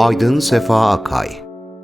Aydın Sefa Akay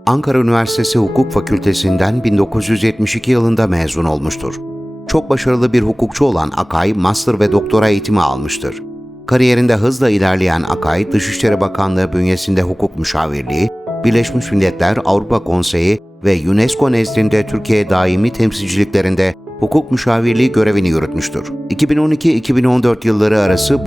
Ankara Üniversitesi Hukuk Fakültesinden 1972 yılında mezun olmuştur. Çok başarılı bir hukukçu olan Akay, master ve doktora eğitimi almıştır. Kariyerinde hızla ilerleyen Akay, Dışişleri Bakanlığı bünyesinde hukuk müşavirliği, Birleşmiş Milletler, Avrupa Konseyi ve UNESCO nezdinde Türkiye daimi temsilciliklerinde hukuk müşavirliği görevini yürütmüştür. 2012-2014 yılları arası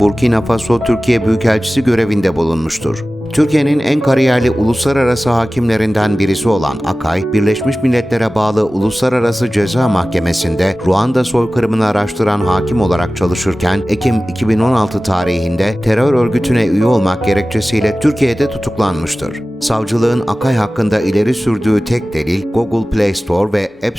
Burkina Faso Türkiye Büyükelçisi görevinde bulunmuştur. Türkiye'nin en kariyerli uluslararası hakimlerinden birisi olan Akay, Birleşmiş Milletler'e bağlı Uluslararası Ceza Mahkemesi'nde Ruanda soykırımını araştıran hakim olarak çalışırken Ekim 2016 tarihinde terör örgütüne üye olmak gerekçesiyle Türkiye'de tutuklanmıştır. Savcılığın Akay hakkında ileri sürdüğü tek delil Google Play Store ve App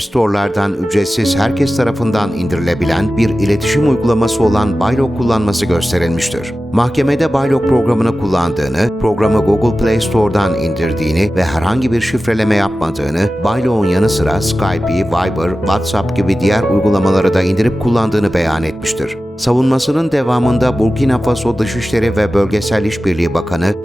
Store'lardan ücretsiz herkes tarafından indirilebilen bir iletişim uygulaması olan Baylog kullanması gösterilmiştir. Mahkemede Baylog programını kullandığını, programı Google Play Store'dan indirdiğini ve herhangi bir şifreleme yapmadığını, Baylog'un yanı sıra Skype'i, Viber, WhatsApp gibi diğer uygulamaları da indirip kullandığını beyan etmiştir. Savunmasının devamında Burkina Faso Dışişleri ve Bölgesel İşbirliği Bakanı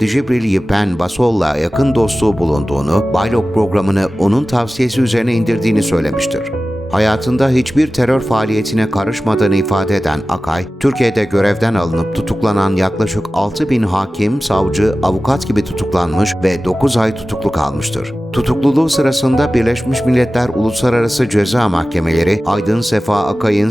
Djibril Yipen Basol'la yakın dostluğu bulunduğunu, Baylog programını onun tavsiyesi üzerine indirdiğini söylemiştir. Hayatında hiçbir terör faaliyetine karışmadığını ifade eden Akay, Türkiye'de görevden alınıp tutuklanan yaklaşık 6 bin hakim, savcı, avukat gibi tutuklanmış ve 9 ay tutuklu kalmıştır. Tutukluluğu sırasında Birleşmiş Milletler Uluslararası Ceza Mahkemeleri Aydın Sefa Akay'ın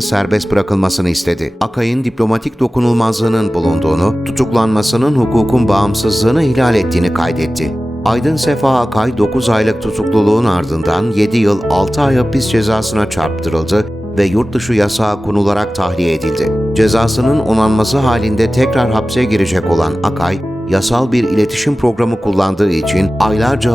serbest bırakılmasını istedi. Akay'ın diplomatik dokunulmazlığının bulunduğunu, tutuklanmasının hukukun bağımsızlığını ihlal ettiğini kaydetti. Aydın Sefa Akay 9 aylık tutukluluğun ardından 7 yıl 6 ay hapis cezasına çarptırıldı ve yurt dışı yasağı konularak tahliye edildi. Cezasının onanması halinde tekrar hapse girecek olan Akay, yasal bir iletişim programı kullandığı için aylarca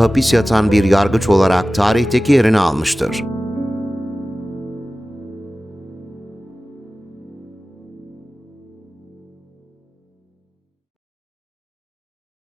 hapis yatan bir yargıç olarak tarihteki yerini almıştır.